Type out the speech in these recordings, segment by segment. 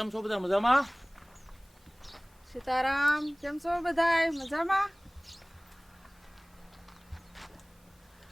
કેમ છો બધા? મજામાં? સીતારામ કેમ છો બધાય? મજામાં?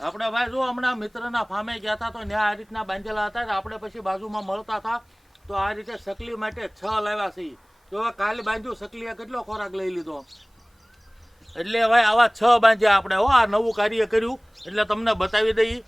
આપણે ભાઈ જો હમણાં મિત્રના ફામે ગયા હતા તો ત્યાં આ રીતના બાંધેલા હતા આપણે પછી બાજુમાં મળતા હતા. તો આ રીતે સકલી માટે છ લાવ્યા છે. તો હવે કાલે બાંધ્યું સકલીએ કેટલો ખોરાક લઈ લીધો? એટલે હવે આવા છ બાંધ્યા આપણે હો આ નવું કાર્ય કર્યું. એટલે તમને બતાવી દઈએ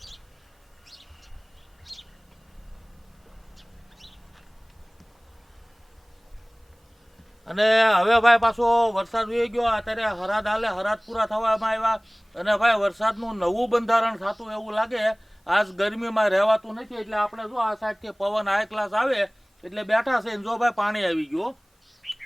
અને હવે ભાઈ પાછો વરસાદ વહી ગયો. અત્યારે હરાદ હાલે, હરાદ પૂરા થવામાં આવ્યા. અને ભાઈ વરસાદનું નવું બંધારણ થતું એવું લાગે. આજ ગરમીમાં રહેવાતું નથી, એટલે આપણે જો આ સાઈડથી પવન હાઈ ક્લાસ આવે, એટલે બેઠા છે જો ભાઈ પાણી આવી ગયો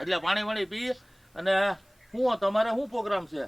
એટલે પાણી વાણી પી. અને શું તમારે શું પ્રોગ્રામ છે?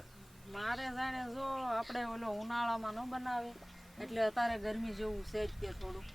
મારે જાણે જો આપણે ઓલો ઉનાળામાં ન બનાવે એટલે અત્યારે ગરમી જેવું છે જ તે થોડું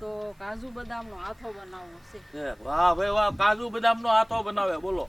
તો કાજુ બદામનો હાથો બનાવવો છે. વાહ ભાઈ વાહ કાજુ બદામનો હાથો બનાવે બોલો.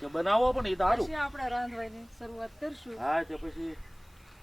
કે બનાવો પણ એ તો પછી આપણે રાંધવાની શરૂઆત કરશું. હા તો પછી?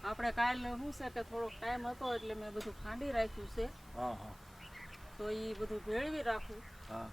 આપણે કાલ શું છે કે થોડોક ટાઈમ હતો એટલે મેં બધું ખાંડી રાખ્યું છે. હા હા. તો એ બધું ભેળવી રાખું. હા.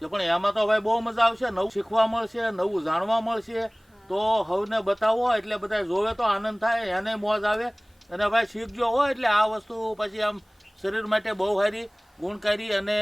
તો પણ એમાં તો ભાઈ બહુ મજા આવશે નવું શીખવા મળશે નવું જાણવા મળશે. તો હવને બતાવો એટલે બધા જોવે તો આનંદ થાય એને મોજ આવે. અને ભાઈ શીખજો હોય એટલે આ વસ્તુ પછી આમ શરીર માટે બહુ સારી ગુણકારી અને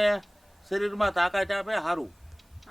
શરીરમાં તાકાત આપે સારું.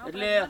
એટલે-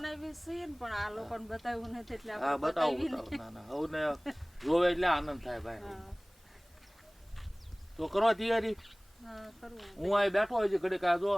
પણ આ લોકોને બતાવ્યું નથી એટલે હા બતાવું બતાવું. ના ના હવને જોવે એટલે આનંદ થાય ભાઈ. તો કરો તૈયારી. હું અહીં બેઠો હોય છે ઘડીક આ જો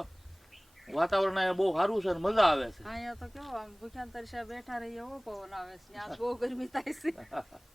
વાતાવરણ અહીંયા બહુ સારું છે અને મજા આવે છે. અહીંયા તો કેવો આમ ભૂખ્યાંતર બેઠા રહીએ એવો પવન આવે છે. ત્યાં બહુ ગરમી થાય છે.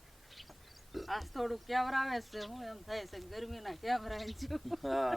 આજ થોડું કેવરાવે છે હું એમ થાય છે ગરમીના કેવરાય છું. હા.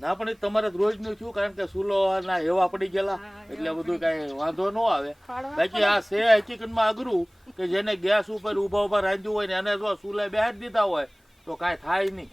ના પણ તમારે રોજનું થયું કારણ કે સુલો ના એવા પડી ગયેલા એટલે બધું કઈ વાંધો ન આવે. બાકી આ છે હકીકતમાં અઘરું કે જેને ગેસ ઉપર ઊભા ઊભા રાંધ્યું હોય ને એને જો સુલે બેહાડી દીધા હોય તો કાંઈ થાય નહીં.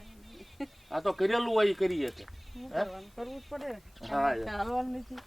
આ તો કરેલું હોય એ કરીએ કે કરવું જ પડે. હા, હાલવાનું નથી.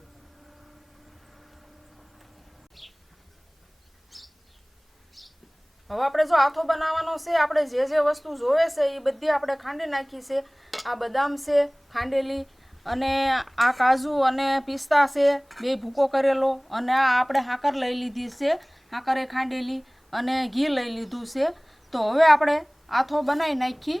હવે આપણે જો આથો બનાવવાનો છે, આપણે જે જે વસ્તુ જોવે છે, એ બધી આપણે ખાંડી નાખી છે. આ બદામ છે, ખાંડેલી અને આ કાજુ અને પિસ્તા છે, બે ભૂકો કરેલો. અને આ આપણે હાકર લઈ લીધી છે, હાકરે ખાંડેલી અને ઘી લઈ લીધું છે. તો હવે આપણે આથો બનાવી નાખી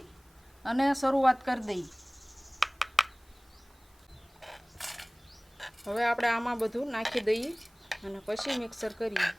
અને શરૂઆત કરી દઈએ. હવે આપણે આમાં બધું નાખી દઈએ અને પછી મિક્સર કરીએ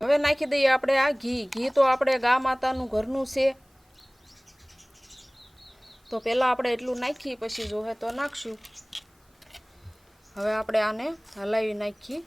હવે નાખી દઈએ આપણે આ ઘી. ઘી તો આપણે ગા માતાનું ઘરનું છે. તો પહેલાં આપણે એટલું નાખીએ, પછી જોહે તો નાખશું. હવે આપણે આને હલાવી નાખીએ.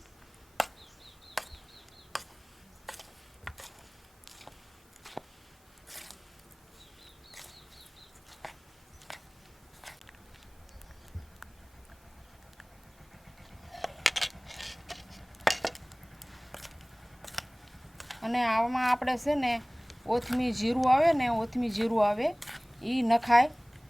અને આમાં આપણે છે ને ઓથમી જીરું આવે ને ઓથમી જીરું આવે એ નખાય.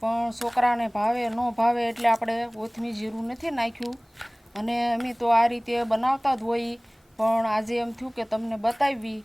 પણ છોકરાને ભાવે, ન ભાવે એટલે આપણે ઓથમી જીરું નથી નાખ્યું. અને અમે તો આ રીતે બનાવતા જ હોઈ પણ આજે એમ થયું કે તમને બતાવી.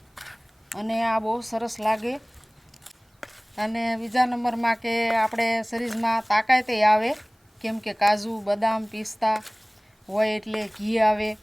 અને આ બહુ સરસ લાગે. અને બીજા નંબરમાં કે આપણે શરીરમાં તાકાતે આવે, કેમ કે કાજુ, બદામ, પિસ્તા હોય એટલે ઘી આવે.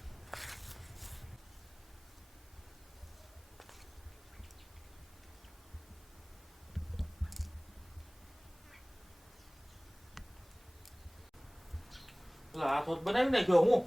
એટલે હાથ બનાવી નાખ્યો હું.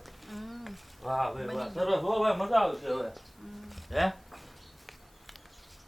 વાહ ભાઈ વાહ. સરસ હો ભાઈ મજા આવશે હવે. હે?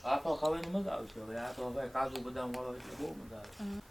આ તો ખાવાની મજા આવશે હવે. આ તો ભાઈ કાજુ બદામ વાળો એટલે બહુ મજા આવે.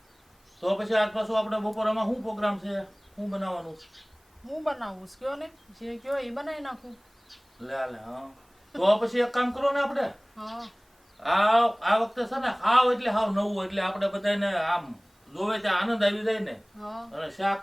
તો પછી આજ પાછું આપણે બપોરામાં શું પ્રોગ્રામ છે? શું બનાવવાનું? હું બનાવું? કયો ને? જે કયો એ બનાવી નાખું. લે લે હા. તો પછી એક કામ કરો ને આપણે. હા. આ આ વખતે છે ને હાવ એટલે હાવ નવું એટલે આપણે બધાને આમ જોવે ત્યાં આનંદ આવી જાય ને. અને શાક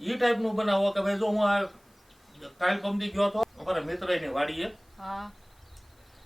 ઈ ટાઈપનું બનાવો કે ભાઈ જો હું આ કાલ પમદી ગયો હતો અમારા મિત્રની વાડીએ. હા.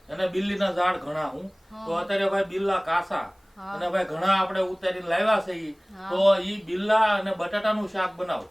અને બિલ્લીના ઝાડ ઘણા હું. તો અત્યારે ભાઈ બિલ્લા કાસા. અને ભાઈ ઘણા આપણે ઉતારીને લાવ્યા છે ઈ. તો ઈ બિલ્લા અને બટાટાનું શાક બનાવો.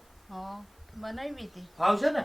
બનાવી હતી. ફાવશે ને?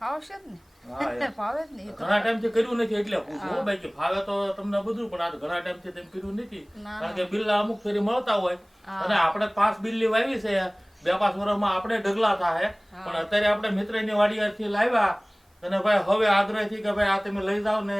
ફાવશે ને. ને એ તો ઘણા ટાઈમથી કર્યું નથી એટલે પૂછું હો. કે ફાવે તો તમને બધું પણ આ ઘણા ટાઈમથી તેમ કર્યું નથી. ના, કારણ કે બિલ્લા અમુક ફેરી મળતા હોય. અને આપણે પાંચ બિલ્લી વાવી છે બે પાંચ વર્ષમાં આપણે ઢગલા થાય પણ અત્યારે આપણે મિત્રની વાડીયાથી લાવ્યા અને ભાઈ હવે આગ્રહથી કે ભાઈ આ તમે લઈ જાઓ ને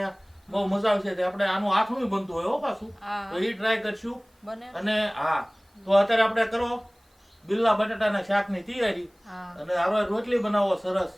બહુ મજા આવશે. તે આપણે આનું આથમું બનતું હોય હો પાછું. તો એ ટ્રાય કરશું. અને હા તો અત્યારે આપણે કરો. બિલ્લા બટાટાના શાકની તૈયારી. અને આરો રોટલી બનાવો સરસ.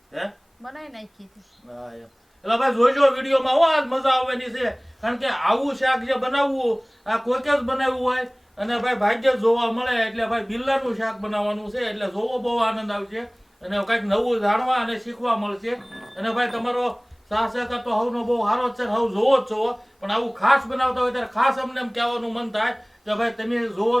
હે. બનાવી નાખી હા એમ. એટલે ભાઈ જોજો વિડીયોમાં હો આજ મજા આવવાની છે. કારણ કે આવું શાક જે બનાવવું આ કોઈક જ બનાવ્યું હોય અને ભાઈ ભાગ્ય જોવા મળે એટલે ભાઈ બિલ્લાનું શાક બનાવવાનું છે એટલે જોવો બહુ આનંદ આવશે. અને કંઈક નવું જાણવા અને શીખવા મળશે. અને ભાઈ તમારો સાહસ તો હવનો બહુ સારો છે હવ જોવો જ છો. પણ આવું ખાસ બનાવતા હોય ત્યારે ખાસ અમને એમ કહેવાનું મન થાય કે ભાઈ તમે જોવો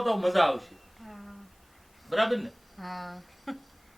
તો મજા આવશે. બરાબર ને?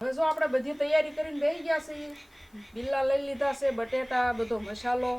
હવે જો આપણે બધી તૈયારી કરીને બેસી ગયા છીએ. બિલ્લા લઈ લીધા છે બટેટા બધો મસાલો.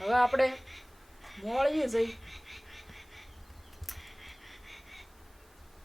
હવે આપણે મોળીએ જઈ.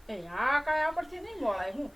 એ આ કાંઈ આપણથી નહીં મોળાય હું.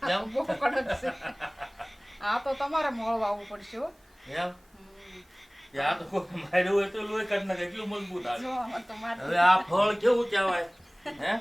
તો બહુ કડક છે. આ તો તમારે મોળવા આવવું પડશે હો. એમ? યા તો કોઈ માર્યું હોય તો લોહી કાઢ નાખે કેટલું મજબૂત આવે હવે આ ફળ કેવું કહેવાય? હે?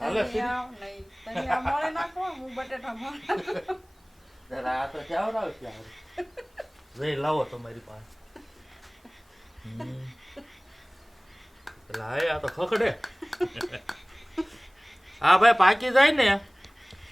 હાલે નહીં. તમે મોળે નાખો હું બટેટા મળે જરા આ તો ચાવરાવ છે જઈ લાવો તમારી પાસે. હે આ તો ખખડે. હા ભાઈ, પાકી જાય ને.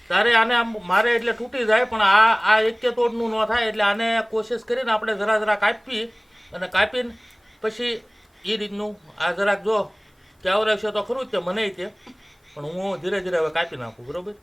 તારે આને આમ મારે એટલે તૂટી જાય, પણ આ આ એક તોડનું ન થાય, એટલે આને કોશિશ કરીને આપણે જરા જરા કાપી અને કાપીને પછી એ રીતનું, આ જરાક જો ચાવરાવશે તો ખરું જ તે, મને તે. પણ હું ધીરે ધીરે હવે કાપી નાખું, બરોબર?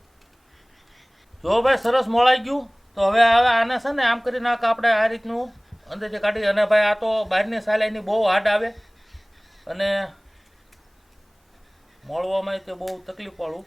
જો ભાઈ, સરસ મોળાઈ ગયું. તો હવે હવે આને છે ને, આમ કરી નાખ આપણે આ રીતનું અંદરથી કાઢી. અને ભાઈ, આ તો બહારની સાલાઈની બહુ હાર્ડ આવે. અને મોળવામાં તે બહુ તકલીફ પડું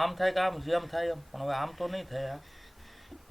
આમ થાય કે આમ જેમ થાય એમ. પણ હવે આમ તો નહીં થાય આ.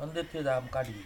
અંદરથી જ આમ કાઢી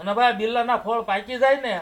અને ભાઈ બિલ્લાના ફળ પાકી જાય ને,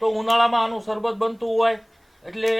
તો ઉનાળામાં આનું શરબત બનતું હોય. એટલે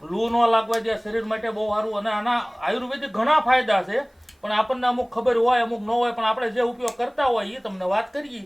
લૂ ન લાગવા દે શરીર માટે બહુ સારું અને આના આયુર્વેદિક ઘણા ફાયદા છે. પણ આપણને અમુક ખબર હોય અમુક ન હોય પણ આપણે જે ઉપયોગ કરતા હોય એ તમને વાત કરીએ.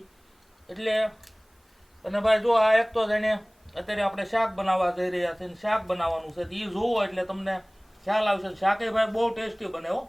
એટલે અને ભાઈ જો આ એક તો જેને અત્યારે આપણે શાક બનાવવા જઈ રહ્યા છે શાક બનાવવાનું છે એ જોવો એટલે તમને ખ્યાલ આવશે. શાકે ભાઈ બહુ ટેસ્ટી બને હો.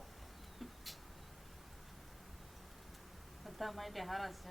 બધા માટે હારા છે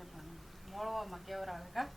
મોળવામાં કેવરાવે કા?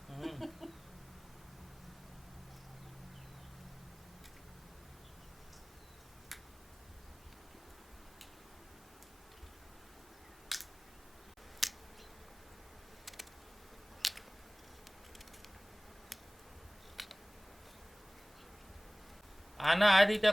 આના આ રીતે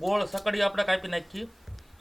ગોળ સકડી આપણે કાપી નાખીએ.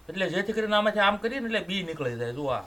એટલે જેથી કરીને આમાંથી આમ કરીએ ને એટલે બી નીકળી જાય. જો આ.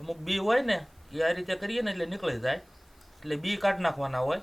અમુક બી હોય ને, એ આ રીતે કરીએ ને એટલે નીકળી જાય. એટલે બી કાઢી નાખવાના હોય.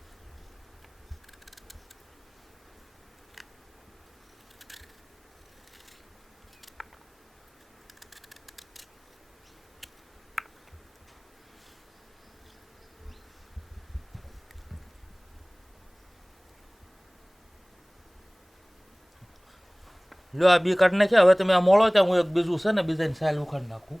લો, આ બી કાઢ નાખ્યા હવે તમે આ મોળો ત્યાં, હું એક બીજું છે ને, બીજાની સાઈલ ઉખાડી નાખું.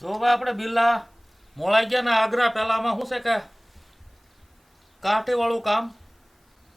તો જો ભાઈ આપણે બિલ્લા મોળાઈ ગયા ને, આગ્રા પહેલામાં શું છે કે કાંઠે વાળું કામ?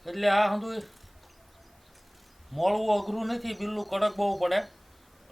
એટલે આ હંધુય મોળવું અઘરું નથી બિલ્લું કડક બહુ પડે.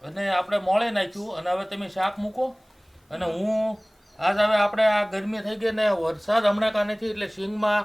અને આપણે મોળે નાખ્યું અને હવે તમે શાક મૂકો. અને હું આજ હવે આપણે આ ગરમી થઈ ગઈ ને વરસાદ હમણાં કાં નથી એટલે સિંગમાં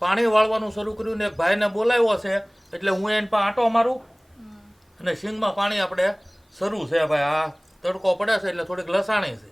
પાણી વાળવાનું શરૂ કર્યું ને એક ભાઈને બોલાવ્યો છે એટલે હું એને પણ આંટો મારું. અને સિંગમાં પાણી આપણે શરૂ છે ભાઈ. આ તડકો પડે છે એટલે થોડીક લસાણી છે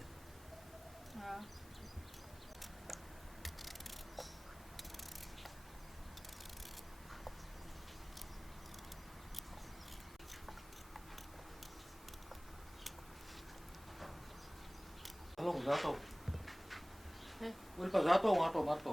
હાલો હું જાતો. હે? ઓલી પાસે જાતો હું આંટો મારતો.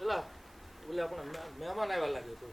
એલા ઓલે આપણે મહેમાન આવ્યા લાગે તો.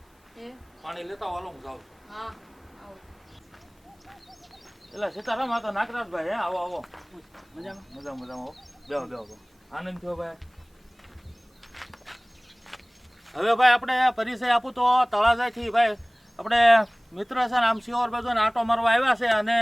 પાણી લેતા વાલો હું જાઉં છું. એલા સીતારામ આ તો નાગરાજભાઈ હે? આવો આવો. મજામાં? મજા મજામાં આવો બેહો બેહો બેહો. આનંદ થયો ભાઈ. હવે ભાઈ આપણે પરિચય આપું તો તળાજાથી ભાઈ આપણે મિત્ર છે ને, આમ સિયોર બાજુ ને આંટો મારવા આવ્યા છે અને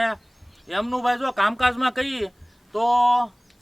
એમનું ભાઈ જો કામકાજમાં કહીએ તો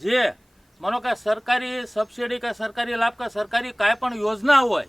જે માનો કે સરકારી સબસિડી કે સરકારી લાભ કે સરકારી કાંઈ પણ યોજના હોય,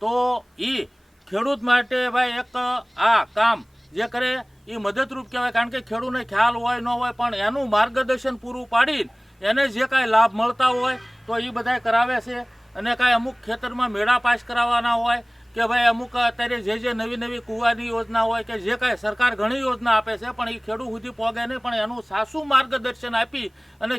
તો એ ખેડૂત માટે ભાઈ એક આ કામ જે કરે એ મદદરૂપ કહેવાય. કારણ કે ખેડૂતને ખ્યાલ હોય, ન હોય, પણ એનું માર્ગદર્શન પૂરું પાડીને એને જે કાંઈ લાભ મળતા હોય, તો એ બધાય કરાવે છે. અને કાંઈ અમુક ખેતરમાં મેળા પાસ કરાવવાના હોય કે ભાઈ અમુક અત્યારે જે જે નવી નવી કુવાની યોજના હોય કે જે કાંઈ સરકાર ઘણી યોજના આપે છે, પણ એ ખેડૂત સુધી પહોંચે નહીં, પણ એનું સાસુ માર્ગદર્શન આપી અને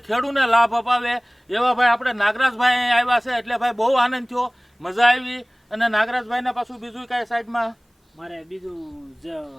ખેડૂતને લાભ અપાવે. એવા ભાઈ આપણે નાગરાજભાઈ આવ્યા છે, એટલે ભાઈ બહુ આનંદ થયો, મજા આવી. અને નાગરાજભાઈને પાછું બીજું કાંઈ સાઈડમાં? મારે બીજું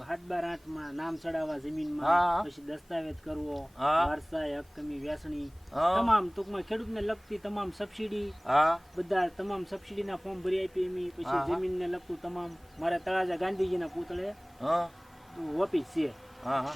હાથ બાર આઠમાં નામ ચડાવવા જમીન જમીનમાં પછી દસ્તાવેજ કરવો હા. હકમી વ્યાસણી તમામ ટૂંકમાં ખેડૂતને લગતી તમામ સબસિડી બધા તમામ સબસિડીના ફોર્મ ભરી આપી એમ પછી હા. જમીનને લગતું તમામ મારે તળાજા ગાંધીજીના પુતળે હા. ઓફિસ છે.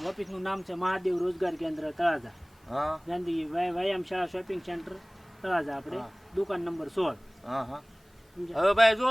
ઓફિસનું નામ છે મહાદેવ રોજગાર કેન્દ્ર તળાજા. ગાંધીજી વ્યાયામ શાળા શોપિંગ સેન્ટર તળાજા આપણે દુકાન નંબર સોળ? હવે ભાઈ જો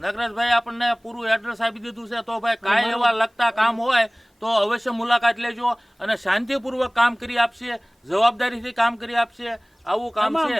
નગરાજભાઈ આપણને પૂરું એડ્રેસ આપી દીધું છે. તો ભાઈ કાંઈ એવા લગતા કામ હોય તો અવશ્ય મુલાકાત લેજો અને શાંતિપૂર્વક કામ કરી આપશે જવાબદારીથી કામ કરી આપશે. આવું કામ છે.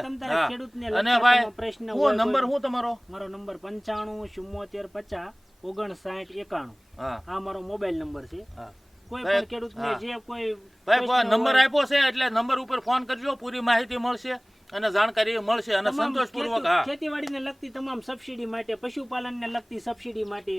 અને ભાઈ પ્રશ્ન હું નંબર હું તમારો? મારો નંબર પંચાણું ચુમ્મોતેર પચાસ ઓગણસાઠ એકાણું. હા. આ મારો મોબાઈલ નંબર છે. કોઈ ખેડૂત પણ ખેડૂતને જે કોઈ ભાઈ નંબર આપ્યો છે એટલે નંબર ઉપર ફોન કરજો પૂરી માહિતી મળશે. અને જાણકારી મળશે અને સંતોષપૂર્વક હા. ખેતીવાડીને લગતી તમામ સબસિડી માટે પશુપાલનને લગતી સબસિડી માટે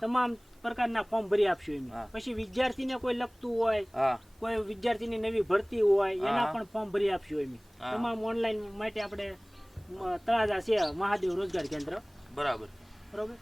તમામ પ્રકારના ફોર્મ ભરી આપશો એમ. પછી વિદ્યાર્થીને કોઈ લગતું હોય કોઈ વિદ્યાર્થીની નવી ભરતી હોય એના પણ ફોર્મ ભરી આપશો એમ. તમામ ઓનલાઈન માટે આપણે તળાજા છે મહાદેવ રોજગાર કેન્દ્ર. બરાબર. બરોબર?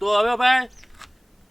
તો હવે ભાઈ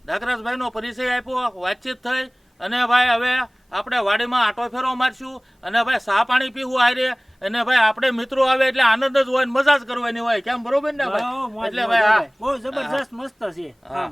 નાગરાજભાઈનો પરિચય આપ્યો વાતચીત થઈ અને ભાઈ હવે આપણે વાડીમાં આટો ફેરો મારશું અને ભાઈ સા પાણી પીવું હારે અને ભાઈ આપણે મિત્રો આવે એટલે આનંદ જ હોય મજા જ કરવાની હોય. કેમ? બરોબર ને ભાઈ? એટલે ભાઈ હા. બહુ જબરજસ્ત મસ્ત છે. હા.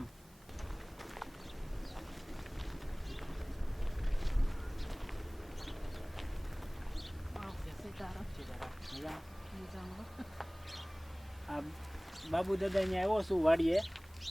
બાબુ દાદા અહીંયા આવ્યો છું વાડીએ.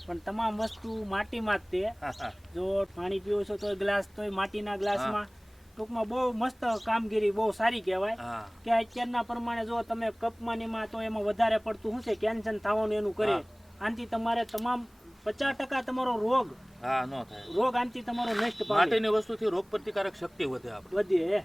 પણ તમામ વસ્તુ માટીમાં જ તે. જો પાણી પીવો છો તોય ગ્લાસ તોય માટીના ગ્લાસમાં. ટૂંકમાં બહુ મસ્ત કામગીરી બહુ સારી કહેવાય. કે અત્યારના પ્રમાણે જો તમે કપમાં ને તો એમાં વધારે પડતું શું છે કેન્સર થવાનું એનું કરે. આનાથી તમારે તમામ પચાસ ટકા તમારો રોગ હા નો થાય. રોગ આનાથી તમારો નષ્ટ માટેની વસ્તુથી રોગ પ્રતિકારક શક્તિ વધે આપણે. વધે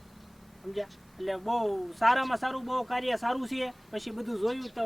સમજ્યા? એટલે બહુ સારામાં સારું બહુ કાર્ય સારું છે. પછી બધું જોયું તો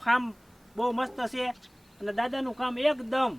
ફાર્મ બહુ મસ્ત છે. અને દાદાનું કામ એકદમ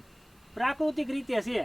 પ્રાકૃતિક રીતે છે.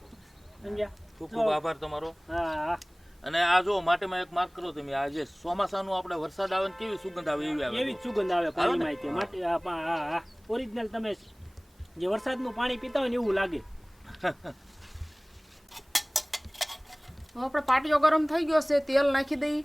સમજ્યા? ખૂબ ખૂબ આભાર તમારો. હા હા. અને આ જો માટીમાં એક માર્ક કરો તમે આ જે ચોમાસાનું આપણે વરસાદ આવે ને કેવી સુગંધ આવે એવી આવે. એવી સુગંધ આવે આવે ને? પાણીમાં તે હા. માટે ઓરિજિનલ તમે જે વરસાદનું પાણી પીતા હોય ને એવું લાગે. આપણે પાટિયો ગરમ થઈ ગયો છે તેલ નાખી દઈ.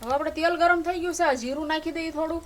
હવે આપણે તેલ ગરમ થઈ ગયું છે આ જીરું નાખી દઈએ થોડું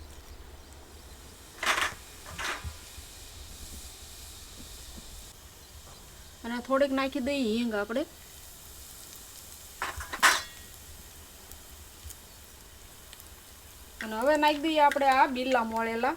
અને થોડીક નાખી દઈએ હિંગ આપણે. અને હવે નાખી દઈએ આપણે આ બિલ્લા મળેલા.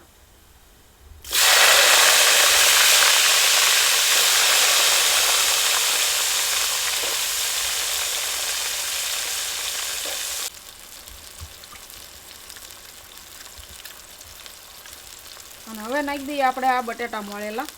અને હવે નાખી દઈએ આપણે આ બટેટા મળેલા.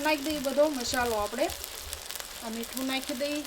હવે નાખી દઈએ બધો મસાલો આપણે. આ મીઠું નાખી દઈએ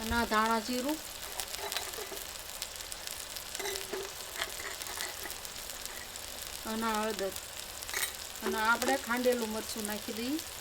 અને આ ધાણા જીરું. અને હળદર. અને આપણે ખાંડેલું મરચું નાખી દઈએ.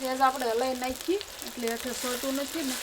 સહેજ આપણે હલાઈ નાખીએ એટલે હેઠે સોટું નથી ને.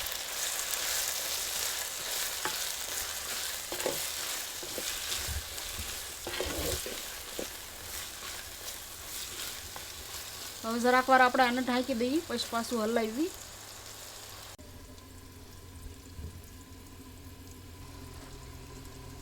હવે જરાક વાર આપણે આને ઢાંકી દઈએ, પછી પાછું હલાવી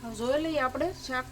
હવે જોઈ લઈએ આપણે શાક.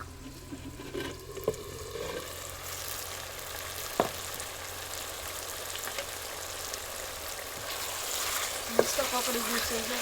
મસ્ત પકડી ગયું છે જો.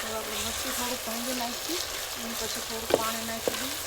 હવે આપણે મરચું થોડું ભાંગી નાખી અને પછી થોડું પાણી નાખી દઈએ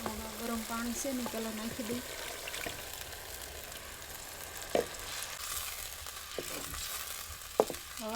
આમાં ગરમ પાણી છે ને પહેલાં નાખી દઈએ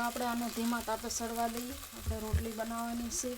આપણે આને ધીમા તાપે સડવા દઈએ. આપણે રોટલી બનાવવાની છે.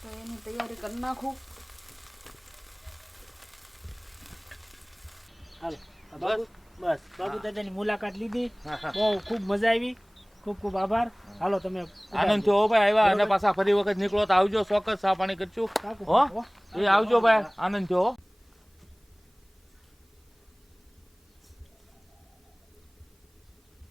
તો એની તૈયારી કરી નાખું. બસ. બાબુ દાદાની મુલાકાત લીધી. બહુ ખૂબ મજા આવી. ખૂબ ખૂબ આભાર. હાલો તમે આનંદ થયો ભાઈ. આવ્યા અને પાછા ફરી વખત નીકળો તો આવજો. ચોક્કસ ચા પાણી કરશું. કાકુ, હો. એ આવજો ભાઈ. આનંદ થયો.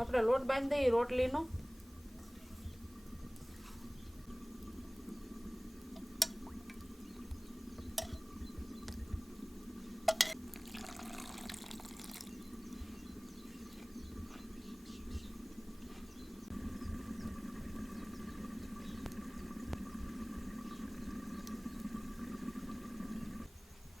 આપણે લોટ બાંધી દઈએ રોટલીનો.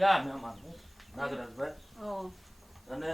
ગયા મહેમાન નાગરાજ નાગરાજભાઈ. અને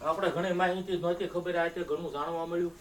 આપણે ઘણી માહિતી નહોતી ખબર આજે ઘણું જાણવા મળ્યું.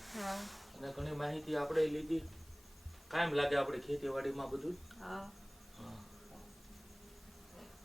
અને ઘણી માહિતી આપણે લીધી. કાયમ લાગે આપણે ખેતીવાડીમાં બધું.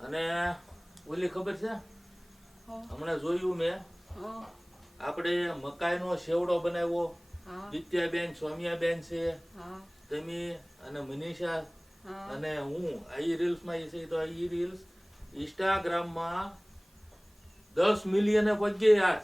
અને ઓલી ખબર છે? હમણાં જોયું મેં. આપણે મકાઈનો સેવડો બનાવ્યો. હા. દિત્યાબેન બેન છે. તમે અને મનીષા અને હું. આ રીલ્સમાં એ છે તો આ ઈ રીલ્સ ઇન્સ્ટાગ્રામમાં દસ મિલિયન પહોંચી યાર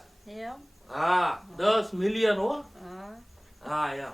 હા દસ મિલિયન હો. હા. એમ.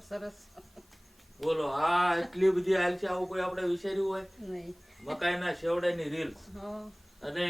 સરસ. બોલો હા એટલી બધી હાલ છે આવું કોઈ આપણે વિચાર્યું હોય? મકાઈના શેવડાની રીલ્સ. હા. અને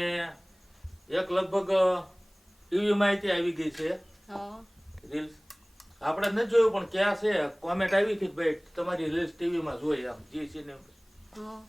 એક લગભગ ટીવી માહિતી આવી ગઈ છે. રીલ્સ. આપણે નથી જોયું પણ ક્યાં છે? કોમેન્ટ આવી હતી કે ભાઈ તમારી રીલ્સ ટીવીમાં જોઈ આમ જી છે હા.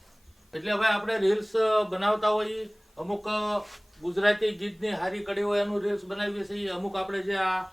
એટલે હવે આપણે રીલ્સ બનાવતા હોઈએ. અમુક ગુજરાતી ગીતની હારી કડી હોય એનું રીલ્સ બનાવીએ છીએ. અમુક આપણે જે આ,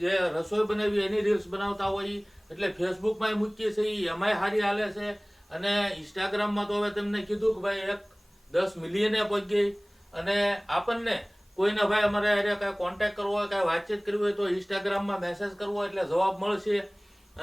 જે રસોઈ બનાવી એની રીલ્સ બનાવતા હોઈએ. એટલે ફેસબુકમાં મૂકીએ છીએ. એમાંય હારી હાલે છે. અને ઇન્સ્ટાગ્રામમાં તો હવે તમને કીધું કે ભાઈ એક દસ મિલિયને પહોંચી ગઈ. અને આપણને કોઈને ભાઈ અમારે અરે કાંઈ કોન્ટેક્ટ કરવો હોય, કાંઈ વાતચીત કરવી હોય તો ઇન્સ્ટાગ્રામમાં મેસેજ કરવો એટલે જવાબ મળશે.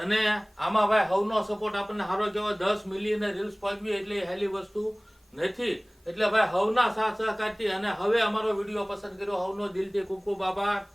અને આમાં ભાઈ હવનો સપોર્ટ આપણને સારો કહેવાય. દસ મિલિયન રીલ્સ પહોંચવી એટલે હેલી વસ્તુ નથી. એટલે ભાઈ હવના સાથ સહકારથી અને હવે અમારો વીડિયો પસંદ કર્યો. હવનો દિલથી ખૂબ ખૂબ આભાર.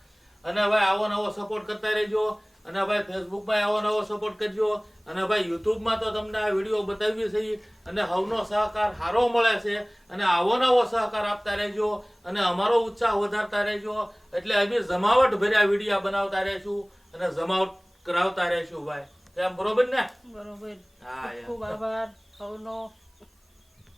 અને ભાઈ આવો નવો સપોર્ટ કરતા રહેજો. અને ભાઈ ફેસબુકમાં આવો નવો સપોર્ટ કરજો. અને ભાઈ યુટ્યુબમાં તો તમને આ વીડિયો બતાવી છે. અને હવનો સહકાર સારો મળે છે. અને આવો નવો સહકાર આપતા રહેજો. અને અમારો ઉત્સાહ વધારતા રહેજો. એટલે અમે જમાવટ ભર્યા વીડિયો બનાવતા રહેશું. અને જમાવટ કરાવતા રહેશું ભાઈ. એમ બરોબર ને? બરોબર. હા ખૂબ આભાર. સૌનો.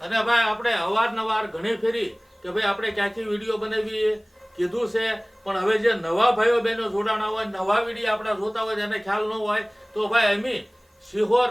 અને ભાઈ આપણે અવારનવાર ઘણી ફેરી કે ભાઈ આપણે ક્યાંથી વીડિયો બનાવીએ? કીધું છે પણ હવે જે નવા ભાઈઓ બહેનો જોડાણા હોય નવા વીડિયો આપણે જોતા હોય એને ખ્યાલ ન હોય તો ભાઈ અમી સિહોર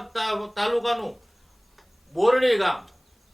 તાલુકાનું બોરડી ગામ.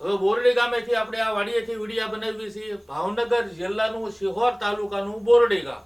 હવે બોરડી ગામેથી આપણે આ વાડીએથી વિડીયા બનાવી છીએ. ભાવનગર જિલ્લાનું સિહોર તાલુકાનું બોરડી ગામ.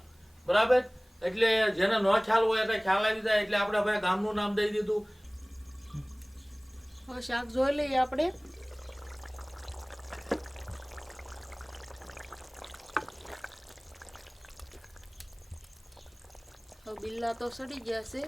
બરાબર? એટલે જેને ન ખ્યાલ હોય એટલે ખ્યાલ આવી જાય, એટલે આપણે હવે ગામનું નામ દઈ દીધું. હવે શાક જોઈ લઈએ આપણે. બિલ્લા તો સડી ગયા છે.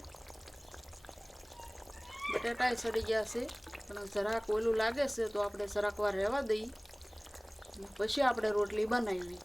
બટેટાય સડી ગયા છે. પણ જરાક ઓલું લાગે છે તો આપણે જરાક વાર રહેવા દઈએ. પછી આપણે રોટલી બનાવી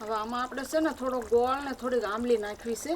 હવે આમાં આપણે છે ને થોડો ગોળ ને થોડીક આંબલી નાખવી છે.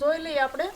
જોઈ લઈએ આપણે.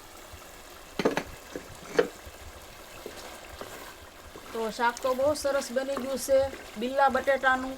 તો શાક તો બહુ સરસ બની ગયું છે. બિલ્લા બટેટાનું.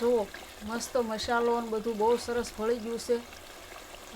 જુઓ. મસ્ત મસાલો બધું બહુ સરસ ફળી ગયું છે.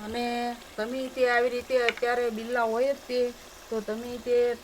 અને તમે તે આવી રીતે અત્યારે બિલ્લા હોય જ તે, તો તમે તે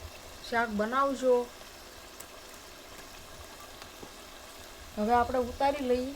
શાક બનાવજો. હવે આપણે ઉતારી લઈએ.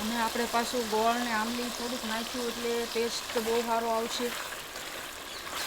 અને આપણે પાછું ગોળ ને આંબલી થોડુંક નાખ્યું એટલે ટેસ્ટ બહુ સારો આવશે.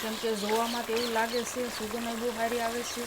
કેમ કે જોવામાં તો એવું લાગે છે, સુગંધ બહુ સારી આવે છે.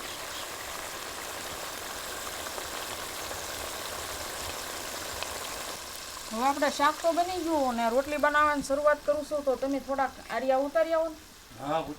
હવે આપણે શાક તો બની ગયું ને રોટલી બનાવવાની શરૂઆત કરું છું તો તમે થોડાક આરિયા ઉતારી આવો ને હા આવો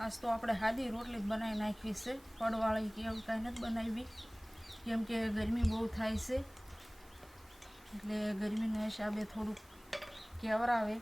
આજ તો આપણે સાદી રોટલી જ બનાવી નાખવી છે. ફળવાળી કે એવું કાંઈ નથી બનાવી. કેમ કે ગરમી બહુ થાય છે. એટલે ગરમીના હિસાબે થોડુંક કેવરાવે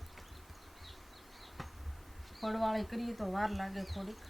પડવાળી કરીએ તો વાર લાગે થોડીક.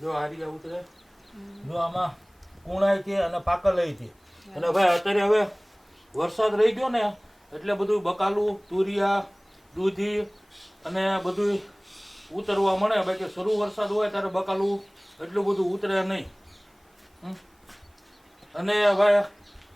જો હારિયા ઉતરે. જો આમાં કુણાય છે અને પાકલય છે અને ભાઈ અત્યારે હવે વરસાદ રહી ગયો ને એટલે બધું બકાલું તુરિયા દૂધી અને બધું ઉતરવા મળે બાકી શરૂ વરસાદ હોય ત્યારે બકાલું એટલું બધું ઉતરે નહીં. અને ભાઈ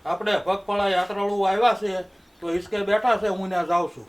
આપણે પગપાળા યાત્રાળુ આવ્યા છે તો હિસકે બેઠા છે હું ત્યાં જાઉં છું.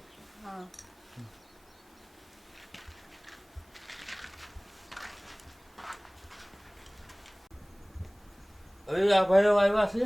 હવે આ ભાઈઓ આવ્યા છે?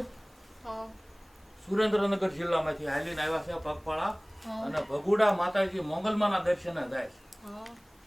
સુરેન્દ્રનગર જિલ્લામાંથી હાલીને આવ્યા છે પગપાળા. અને ભગુડા માતાજી મોગલમાના દર્શને જાય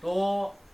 તો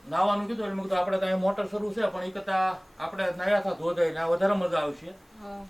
નાવાનું કીધું એટલે કીધું આપણે ત્યાં મોટર શરૂ છે પણ એ કરતા આપણે નાયા હતા ધોધાઈ ને વધારે મજા આવશે.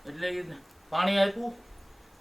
એટલે એ પાણી આપ્યું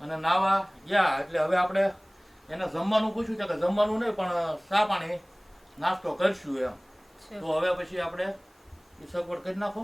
અને નાવા ગયા. એટલે હવે આપણે એને જમવાનું પૂછ્યું છે કે જમવાનું નહીં પણ સા પાણી નાસ્તો કરશું એમ. તો હવે પછી આપણે એ સગવડ કરી નાખો.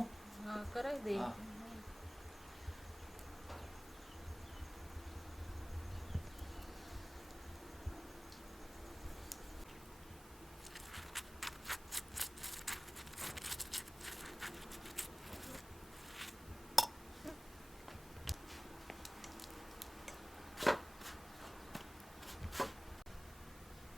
કરાવી દઈએ હા.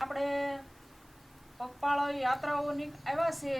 આપણે પગપાળો યાત્રાઓ આવ્યા છે,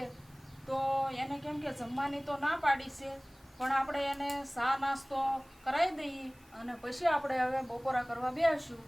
તો એને કેમ કે જમવાની તો ના પાડી છે, પણ આપણે એને સા નાસ્તો કરાવી દઈએ અને પછી આપણે હવે બપોરા કરવા બેસીશું.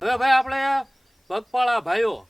હવે ભાઈ આપણે પગપાળા ભાઈઓ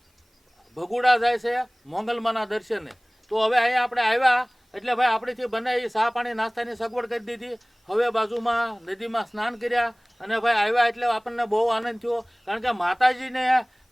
ભગુડા જાય છે મોંગલમાના દર્શને. તો હવે અહીંયા આપણે આવ્યા એટલે ભાઈ આપણેથી બનાવી સા પાણી નાસ્તાની સગવડ કરી દીધી. હવે બાજુમાં નદીમાં સ્નાન કર્યા અને ભાઈ આવ્યા એટલે આપણને બહુ આનંદ થયો. કારણ કે માતાજીને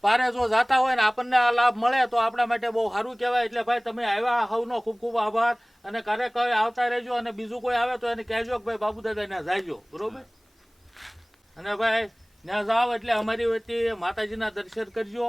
પારે જો જાતા હોય ને આપણને આ લાભ મળે તો આપણા માટે બહુ સારું કહેવાય. એટલે ભાઈ તમે આવ્યા હવનો ખૂબ ખૂબ આભાર. અને ક્યારેક હવે આવતા રહેજો અને બીજું કોઈ આવે તો એને કહેજો કે ભાઈ બાબુ દાદા ત્યાં જાયજો બરોબર અને ભાઈ ત્યાં જાઓ એટલે અમારી વતી માતાજીના દર્શન કરજો.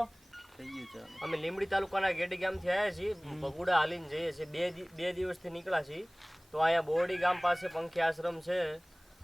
અમે લીમડી તાલુકાના ગેડી ગામથી આવ્યા છીએ. બગુડા હાલીને જઈએ છીએ. બે બે દિવસથી નીકળ્યા છીએ. તો અહીંયા બોરડી ગામ પાસે પંખી આશ્રમ છે.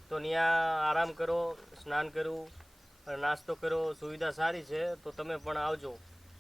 તો ત્યાં આરામ કરો સ્નાન કરવું નાસ્તો કરો. સુવિધા સારી છે. તો તમે પણ આવજો.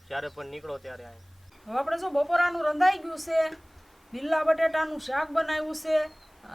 જ્યારે પણ નીકળો ત્યારે અહીં હવે આપણે શું બપોરાનું રંધાઈ ગયું છે લીલા બટેટાનું શાક બનાવ્યું છે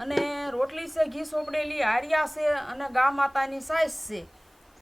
અને રોટલી છે ઘી સોપડેલી હારિયા છે અને ગા માતાની સાઈઝ છે.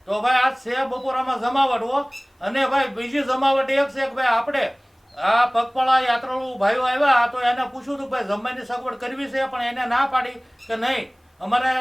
તો ભાઈ આ છે બપોરામાં જમાવટ, હો. અને ભાઈ બીજી જમાવટ એક છે કે ભાઈ આપણે આ પગપાળા યાત્રાળુ ભાઈઓ આવ્યા તો એને પૂછ્યું હતું ભાઈ જમવાની સગવડ કરવી છે, પણ એને ના પાડી કે નહીં. અમારે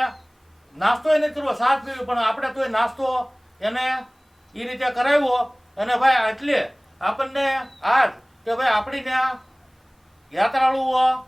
નાસ્તો નથી કરવો સાથ પીવી, પણ આપણે તોય નાસ્તો એને એ રીતે કરાવ્યો. અને ભાઈ એટલે આપણને આજ કે ભાઈ આપણી ત્યાં યાત્રાળુઓ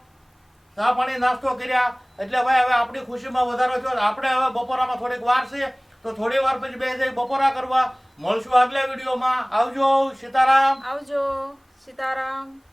ચા પાણી નાસ્તો કર્યા. એટલે ભાઈ હવે આપણી ખુશીમાં વધારો થયો. આપણે હવે બપોરામાં થોડીક વાર છે તો થોડી વાર પછી બે બપોરા કરવા. મળશું આગલા વિડીયોમાં. આવજો સીતારામ. આવજો સીતારામ.